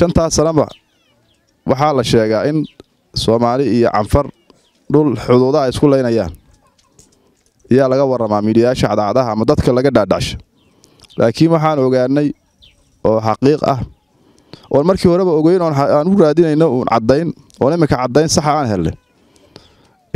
shantaas sanaba waxaa la sheegaa in soomaali iyo canfar dhul xuduudaha isku laynayaan. Ayaa laga waramaa miidhiyaasha cadcadaha ama dadka laga dhaadhacsha laakiin waxaan ogaanay oo xaqiiq ah oon markii horeba ogeyn aan u raadinayno uun caddayn oon iminka caddayn saxa aan helnay.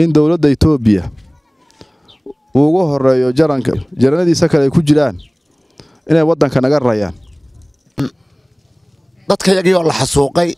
In dowladda etoobiya uu ugu horeeyo jaranka jaranadiisa kale ay ku jiraan inay waddanka naga rayaan dadkayagii oo la xasuuqay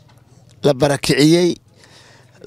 la barakiciyey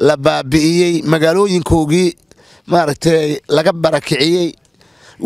la baabi'iyey magaalooyinkoogii maaragtay laga barakiciyey.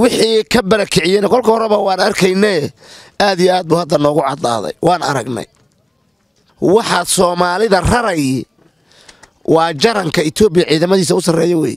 Wixii ka barakiciyeyna kolka horeba waan arkayne aad iyo aad buu hadda noogu caddaaday waan aragnay. Waxaa soomaalida raray waa jaranka etoobiya ciidamadiisa u sarreeya wey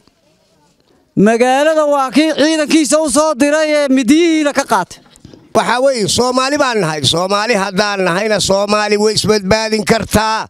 magaalada waa kii ciidankiisa u soo diray ee midiyihiina ka qaatay waxaa weeye soomaali baan nahay. Soomaali haddaan nahayna soomaali way isbadbaadin kartaa.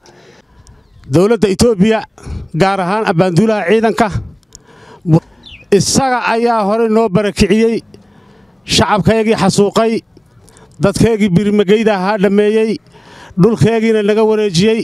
Dowladda etoobiya gaar ahaan abbaanduulaha ciidanka isaga ayaa horey noo barakiciyey shacabkaygii xasuuqay dadkaygii birimageyda ahaa dhammeeyey dhulkaygiina naga wareejiyey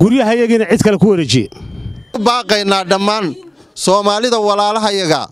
guryahayagiina cid kale ku wareejiyey. Baaqaynaa dhammaan soomaalida walaalahayaga.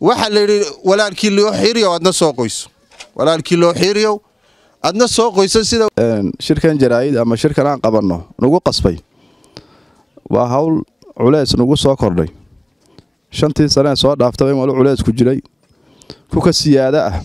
Waxaa layidhi walaalkii loo xiiriyo adna soo qoyso walaalkii loo xiiriyow adna soo qoyso sida shirkan jaraa'id ama shirkan aan qabanno nagu qasbay. Waa hawl culeys nagu soo kordhay. Shantii sanee soo dhaaftaba in wali culeys ku jiray kuka siyaada ah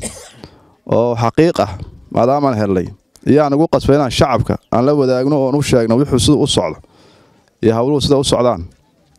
oo xaqiiq ah maadaamaan hellay iyaa nagu qasbay inaan shacabka aan la wadaagno oon u sheegno wuxuu sida u socdo iyo hawluhu sida u socdaan.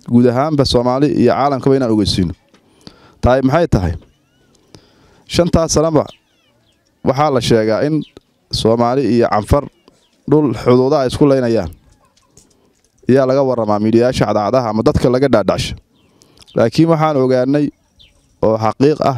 Guud ahaanba soomaali iyo caalamkaba inaan ogeysiino. Maxay tahay? Shantaas sanaba waxaa la sheegaa in soomaali iyo canfar dhul xuduudaha isku laynayaan. Ayaa laga waramaa miidhiyaasha cadcadaha ama dadka laga dhaadhacsha laakiin waxaan ogaanay oo xaqiiq ah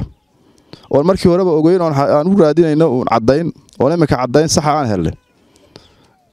oon markii horeba ogeyn aan u raadinayno uun caddayn oon iminka caddayn saxa aan helnay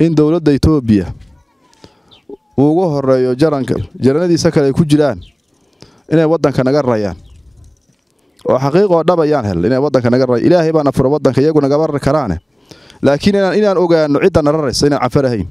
in dowladda etoobiya uu ugu horeeyo jaranka jaranadiisa kale ay ku jiraan inay waddanka naga rayaan oo xaqiiqoo dhab ayaan helnay inay waddanka naga rayaan ilaahay baana fura waddanka iyagu nagaba rari karaane. Laakiin inaan ogaano cidda na raraysa inaan canfar ahayn.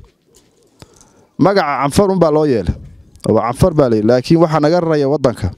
Magaca canfar unbaa loo yeelay. Oo canfar baa layidhi laakiin waxaa naga raraya waddanka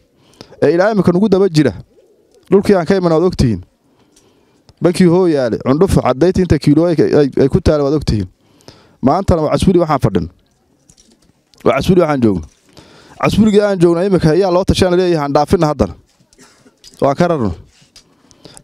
ee ilaa imika daba jira dhulkii aan ka iman waad ogtihiin. Bankii hooyaale cundhufo caddayti inta kiilo ay ku taala waad ogtihiin. Maantana waa casbuli waxaan fadhin. Waa casbuli waxaan joogno. Casbuligii aan joogna imika ayaa loo tashaan leeyahay aan dhaafinna haddana waan ka rarno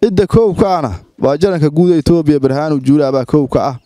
cidda koowka ahna waa jaranka guuda etoobiya barhaanu juulaa baa koowka ah.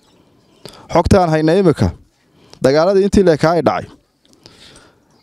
Xogtaan hayna imika dagaaladii intii leekaay dhacay.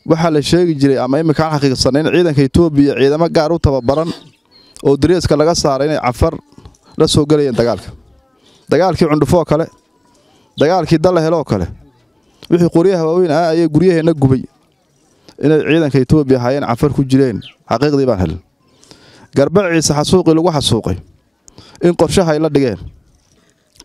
Waxaa la sheegi jiray ama imika aan xaqiiqsanay in ciidanka etoobiya ciidamo gaar u tababaran oo dareeska laga saaray inay canfar la soo gelayeen dagaalka. Dagaalkii cundhufoo kale dagaalkii dallaheloo kale wixii qoryaha waaweyn ah ayay guryaheenna gubay. Inay ciidanka etoobiya ahaayeen canfar ku jireen xaqiiqdii baan helin garbaciisa xasuuqii lagu xasuuqay. In qorshaha ay la dhigeen.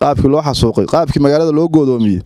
Qaabkii loo xasuuqay. Qaabkii magaalada loo goodoomiyey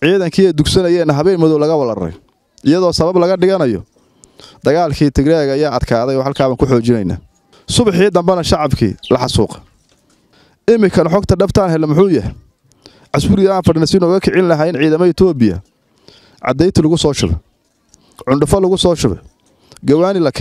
ciidankii ay dugsanayeenna habeen madow laga walaray. Iyadoo sabab laga dhiganayo dagaalkii tigreeg ayaa adkaaday oo halkaabaan ku xoojinaynaa subaxii dambena shacabkii la xasuuqa. Iminkana xogta dhabtaan helle muxuu yahay? Casburigii aan fadhina si nooga kicin lahaa in ciidamo etoobiya caddayti lagu soo shubay. Cundhufo lagu soo shubay. Gawaani la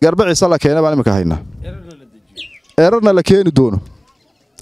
keene garbaciisa la keene baan iminka haynaa erarna la keeni doono.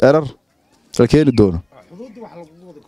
Erar la keeni doono.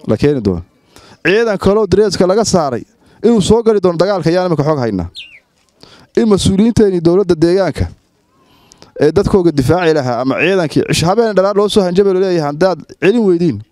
La keeni doono. Ciidan kaloo dareeska laga saaray inuu soo gali doono dagaalka ayaan iminka xog haynaa in mas'uuliyiinteenii dowladda deegaanka ee dadkooga difaaci lahaa ama ciidankii cish habeen dhalaar loo soo hanjabay la leeyahay haddaad celin weydiin.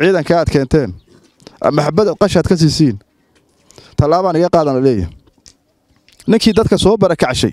Ciidanka aad keenteen. Ama xabad qashaad ka siisiin tallaabaan iga qaadan la leeyahay ninkii dadka soo barakacshay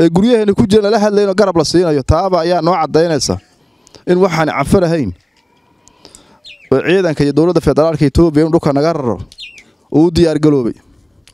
ee guryaheena ku jira lala hadlaynoo garab la siinayo taaba ayaa noo caddaynaysa in waxaan canfar ahayn. Ciidanka iyo dowladda federaalka etoobiya in dhulka naga raro uu u diyaargaloobay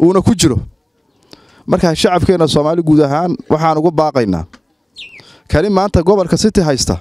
uuna ku jiro. Markaa shacabkeenna soomaali guud ahaan waxaan ugu baaqaynaa kani maanta gobolka city haysta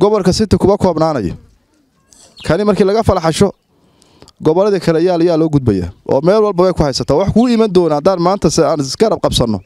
gobolka city kuma koobnaanayo. Kani markii laga falaxasho gobolladii kale yaal yaa loo gudbayaa oo meel walba way ku haysataa wax kuu iman doona haddaan maanta se aan isgarab qabsanno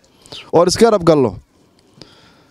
oon isgarab galno.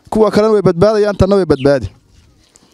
Kuwa kalena way badbaadayaan tanna way badbaadi.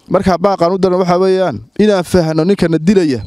Markaa baaqaan u daran waxaa weeyaan inaan fahno ninkana dilaya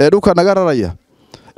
ee dhulka naga raraya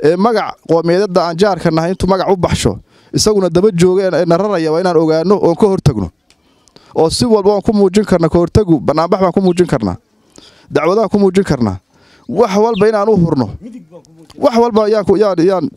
ee magac qoomiyaedada aan jaarka nahay intuu magac u baxsho isaguna daba jooga na raraya waa inaan ogaano oon ka hortagno. Oo si walba waan ku muujin karna ka hortagu banaanbax baan ku muujin karnaa dacwadaan ku muujin karnaa wax walba inaan u hurno. Wax walba yaan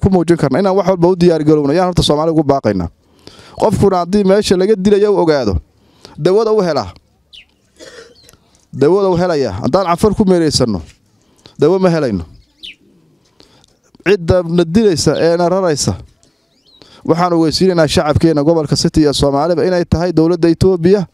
ku muujin karna inaan wax walba u diyaargarowno yaan horta soomaalida ugu baaqaynaa qofkuna haddii meesha laga dilaya u ogaado dawada u helaa dawada u helaya haddaan canfar ku meeraysanno dawo ma helayno. Cidda na dilaysa ee na raraysa. Waxaan ogeysiinaynaa shacabkeena gobolka city iyo soomaaliba inay tahay dowladda etoobiya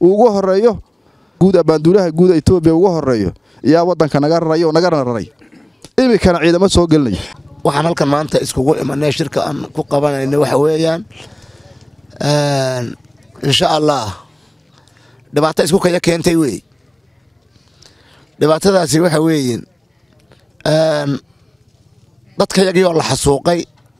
uu ugu horeeyo guud abaanduulaha guuda etoobiya ugu horeeyo yaa wadanka naga raraya oo nagana raray. Iminkana ciidamo soo gelinaya waxaan halkan maanta iskugu imanay shirka aan ku qabanayna waxa weeyaan insha allah dhibaato isku kaya keentay wey. Dhibaatadaasi waxa weeyin dadkayagii oo la xasuuqay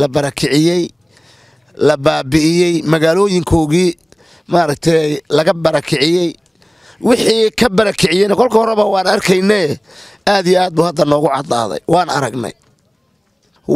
la barakiciyey la baabi'iyey magaalooyinkoogii maaragtay laga barakiciyey wixii ka barakiciyeyna kolka horeba waan arkayne aad iyo aad buu hadda noogu caddaaday waan aragnay.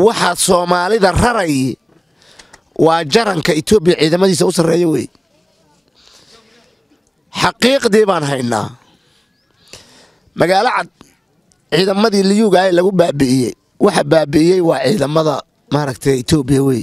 Waxa soomaalida raray waa jaranka etoobiya ciidamadiisa u sarreeya wey xaqiiqdii baan haynaa. Magaalo cad ciidamadii liyuuga lagu baabi'iyey. Waxa baabi'iyey waa ciidamada maaragtay etoobiya wey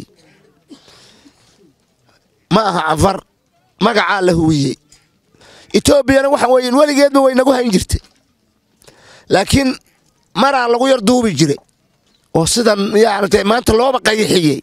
ma aha canfar magacaa la huwiyey etoobiyana waxa weeye weligeedba way nagu hayn jirtay. Laakiin maraa lagu yar duubi jiray. Oo sidan maaragtay maanta looba qayixiyey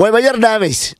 wayba yar dhaamaysa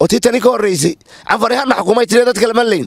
oo tii tani ka horraysay canfari hadna xukumay tiri dadka lama leyn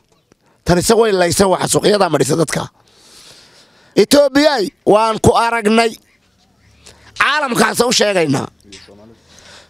tan isa way laysa waxa suuqyadaa madhisa dadka. Etoobiyay waan ku aragnay. Caalamkaasa u sheegaynaa.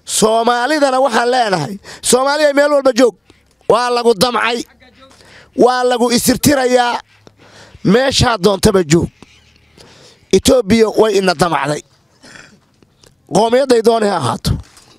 Soomaalidana waxaan leenahay soomaaliya meel walba joog. Waa lagu damcay waa lagu isirtirayaa. Meeshaa doontaba joog etoobiya way ina damacday. Qoomiyadday doonay ha ahaato.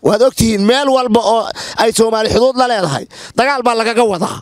Waad ogtihiin meel walba oo ay soomaali xuduud la leedahay dagaal baa lagaga wadaa.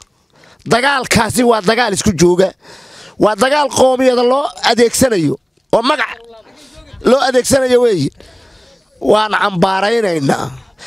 Dagaalkaasi waa dagaal isku jooga. Waa dagaal qoomiyada loo adeegsanayo oo magac loo adeegsanayo weeye waan cambaaraynaynaa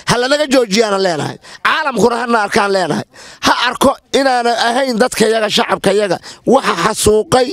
ha lanaga joojiyaana leenahay caalamkuna hana arkaan leenahay ha arko inaana ahayn dadkayaga shacabkayaga waxa xasuuqay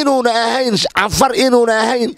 inuuna ahayn canfar inuuna ahayn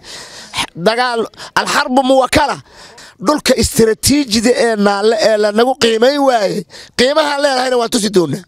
dagaal alxarbu muwakala. Dhulka istaraatiijida ee naalle ee lanagu qiimayn waaye qiimahaan leenahayna waan tusi doonaa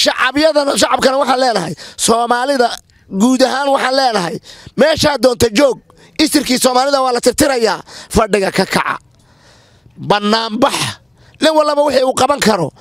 shacabyadana shacabkana waxaan leenahay soomaalida guud ahaan waxaan leenahay meeshaa doonta joog isirkii soomaalida waa la tirtirayaa fadhiga ka kaca bannaanbaxa nin wallaba wixii uu qaban karo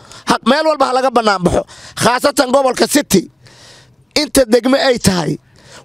meel walba ha laga bannaanbaxo khaasatan gobolka city. Inta degme ay tahay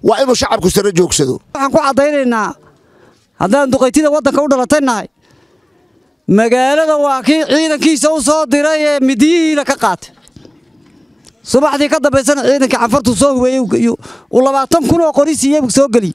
waa inuu shacabku saro joogsado. Waxaan ku caddaynaynaa haddaan duqaytida waddanka u dhalatay nahay magaalada waa kii ciidankiisa u soo diray ee midiyihiina ka qaatay. Subaxdii ka dambaysana ciidankii canfartuu soo huweeyey uu labaatan kun oo qori siiyey soo geliy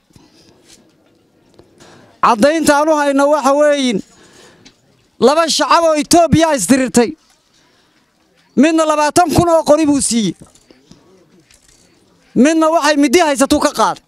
caddayntaan u hayno waxa weeyin laba shacab oo etoobiya isdirirtay. Midna labaatan kun oo qori buu siiyey. Midna waxay midi haysatuu ka qaaday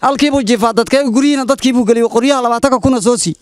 halkiibuu jifaa dadkeega guryihiina dadkiibuu geliyey qoryaha labaatanka kuna soo siiyey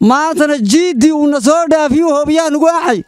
maantana jiiddii uuna soo dhaafiyu hoobiyaha nugu axay.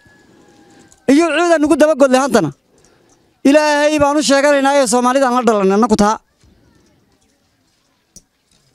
Iyo ciidan nugu dabagodlay haddana ilaahay baan u sheeganaynaa ee soomaalidaan la dhalanay annaku taa.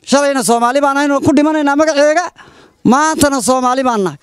Shalayna soomaali baan aynu ku dhimanaynaa magaceega maantana soomaali baan nahay.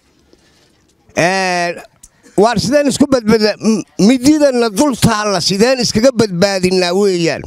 Waar sideen isku badbada mididana dul taalla sideen iskaga badbaadinaa weeyaan.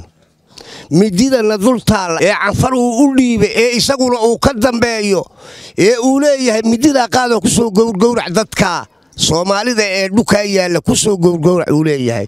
Mididana dul taalla ee canfar uu u dhiibay ee isaguna uu ka dambeeyo ee uu leeyahay mididaa qaadoo ku soo gowrgowrac dadka. Soomaalida ee dhukaa yaalla ku soo gowrgowrac uu leeyahay.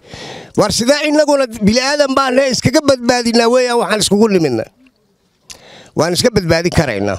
War sidee innaguna bili'aadan baanee iskaga badbaadinaa weeyaan waxaan iskugu nimidna waan iska badbaadin karaynaa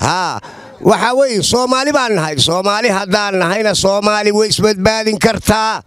waxaa weeye soomaali baan nahay. Soomaali haddaan nahayna soomaali way isbadbaadin kartaa.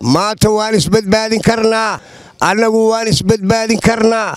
Maanta waan isbadbaadin karnaa. Annagu waan isbadbaadin karnaa.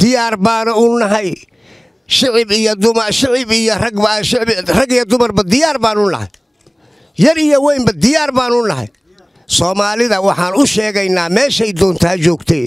Diyaar baana u nahay. Shicib iyo dumar shicib iyo rag iyo dumarba diyaar baan u nahay. Yar iyo weynba diyaar baan u nahay. Soomaalida waxaan u sheegaynaa meeshay doontaa joogtee.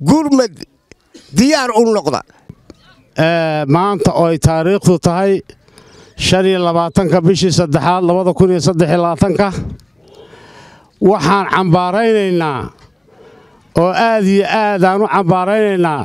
Gurmad diyaar u noqda maanta oo ay taariikhdu tahay shan iyo labaatanka bishii saddexaad labada kun iyo saddex iyo labaatanka waxaan cambaaraynaynaa oo aad iyo aad aan u cambaaraynaynaa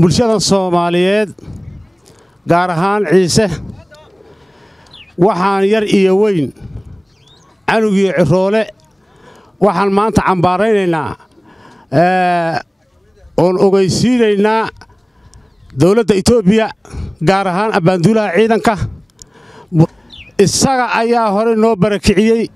bulshada soomaaliyeed gaar ahaan ciise. Waxaan yar iyo weyn canug iyo ciroole waxaan maanta cambaaraynaynaa oon ogeysiinaynaa dowladda etoobiya gaar ahaan abbaanduulaha ciidanka isaga ayaa hore noo barakiciyey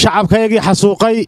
shacabkayagii xasuuqay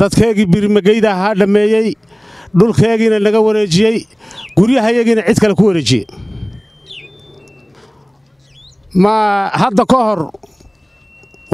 dadkaygii birimageyda ahaa dhammeeyey dhulkayagiina naga wareejiyey guryahayagiina cid kale ku wareejiyey. Ma hadda ka hor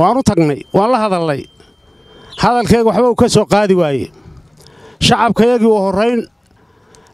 waan u tagnay waan la hadalnay hadalkayga waxba uu ka soo qaadi waaye. Shacabkayagii uu horrayn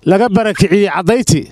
laga barakiciyey caddayti.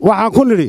Waxaan ku nidhi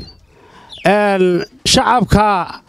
shacabkaa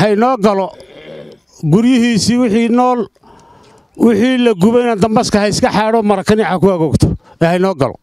haynoo galo guryihiisii wixii nool wixii la gubayna dambaska ha iska xaadho marakaniixa ku agoogto. Ee haynoo galo.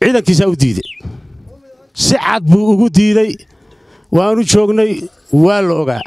Ciidankiisaa u diidey si cad buu ugu diidey waanu joognay waa la ogaa.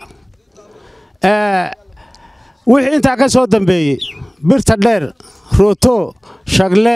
Wixii intaa ka soo dambeeyey birta dheer rooto shagle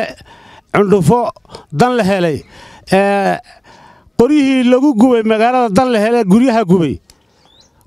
cundhufo dan la helay. Qoryihii lagu gubay magaalada dan la hele guryaha gubay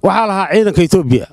waxaa lahaa ciidanka etoobiya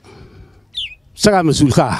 isagaa mas'uulka ah.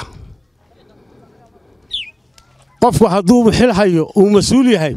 Qofku hadduu xil hayo uu mas'uul yahay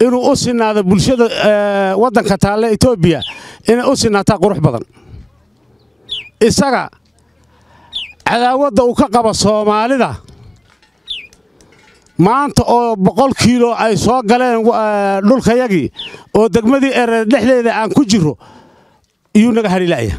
inuu u sinaado bulshada waddanka taalle etoobiya inay u sinaataa qurux badan. Isaga cadaawadda uu ka qabo soomaalida maanta oo boqol kiilo ay soo galeen dhulkayagii oo degmadii ereer dhexdeeda aan ku jirro iyuu naga hadhila'ya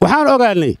waxaan ogaannay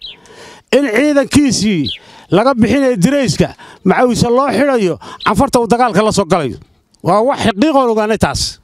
in ciidankiisii laga bixinayo dirayska macawise loo xidhayo canfarta uu dagaalka la soo galayo. Waa wax xaqiiqoon ogaannay taas.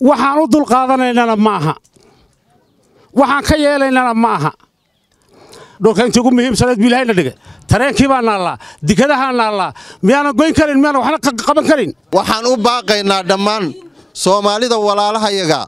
Waxaan u dulqaadanaynana ma aha. Waxaan ka yeelaynana ma aha dhulka intii ugu muhiimsanayd buu ilahayna dhigay tareenkii baa naallaa dikadahaa naallaa miyaanan goyn karin miyaanan waxna qaban karin. Waxaan u baaqaynaa dhammaan soomaalida walaalahayaga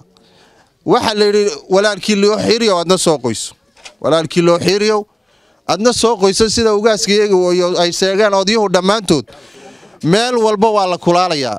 waxaa la yidhi walaalkii loo xiiriyow adna soo qoyso walaalkii loo xiiriyow adna soo qoyso sida ugaaskayagi ay sheegeen odyuhu dhammaantood meel walba waa la kulaalayaa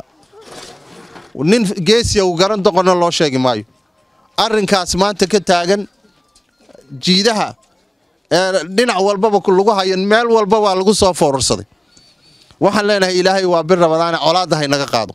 nin geesiya uu garan doqonna loo sheegi maayo arrinkaas maanta ka taagan jiidaha dhinac walbaba lagu hayo meel walba waa lagu soo foorarsaday. Waxaan leenahay ilaahay waa bir rabadaane colaadda haynaga qaado